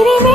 तेरे